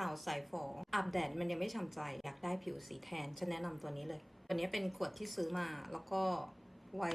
อ่าวสายฝออาบแดดมันยังไม่ฉ่ำใจ อยากได้ผิวสีแทน ฉันแนะนำตัวนี้เลย ตัวนี้เป็นขวดที่ซื้อมา แล้วก็ไว้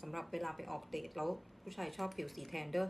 สำหรับเวลาไปออกเดทแล้วผู้ชายชอบผิวสีแทนเด้อ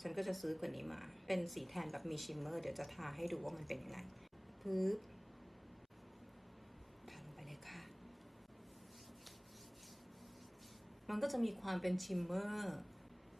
ฉันก็จะซื้อกว่านี้มา เป็นสีแทนแบบมีชิมเมอร์ เดี๋ยวจะทาให้ดูว่ามันเป็นยังไงปึ๊บทาลงไปเลยค่ะ มันก็จะมีความเป็นชิมเมอร์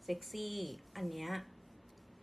เซ็กซี่ อันเนี้ย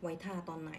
ไว้ทาตอนไหน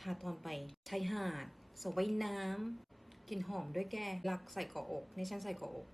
ทาตอนไปชายหาดสระว่ายน้ำกลิ่นหอมด้วยแกรักใส่เกาะอกในี่ฉันใส่เกาะอก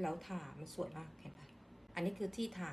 แล้วทามันสวยมากเห็นปะอันนี้คือที่ทา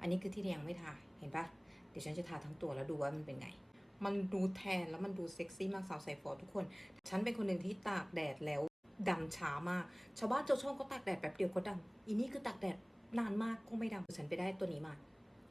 อันนี้คือที่ยังไม่ทาเห็นปะเดี๋ยวฉันจะทาทั้งตัวแล้วดูว่ามันเป็นไง มันดูแทนแล้วมันดูเซ็กซี่มากสาวใส่ฟอทุกคน ฉันเป็นคนหนึ่งที่ตากแดดแล้วดำช้ามาก ชาวบ้านชาช่องก็ตากแดดแบบเดียวก็ดำอีนี่คือตากแดดนานมากก็ไม่ดำฉันไปได้ตัวนี้มา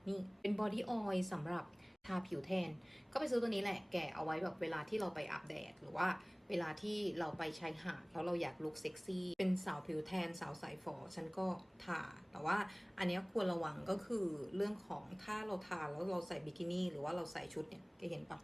นี่เป็นบอดี้ออยล์สำหรับ ทาผิวแทน ก็ไปซื้อตัวนี้แหละ แกะเอาไว้แบบเวลาที่เราไปอาบแดด หรือว่าเวลาที่เราไปชายหาดแล้วเราอยากลุคเซ็กซี่ เป็นสาวผิวแทนสาวสายฝอฉันก็ทา แต่ว่าอันนี้ควรระวังก็คือเรื่องของถ้าเราทาแล้วเราใส่บิกินี่หรือว่าเราใส่ชุดเนี่ยแกเห็นปะ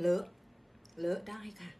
เลอะเลอะได้ค่ะ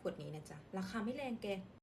ขวดนี้นะจ๊ะ ราคาไม่แรงแก